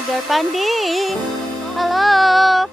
vlogger Pandi. Hello!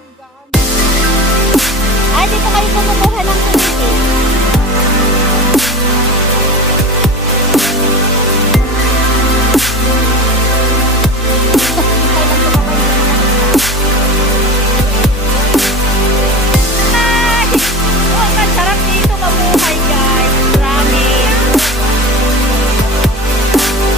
Ah, dito kayo kumukuha ng kumitin.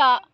は。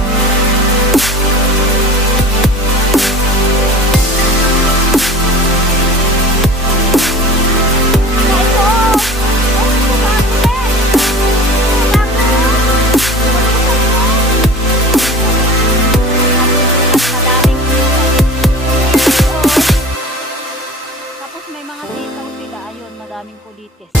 Yes.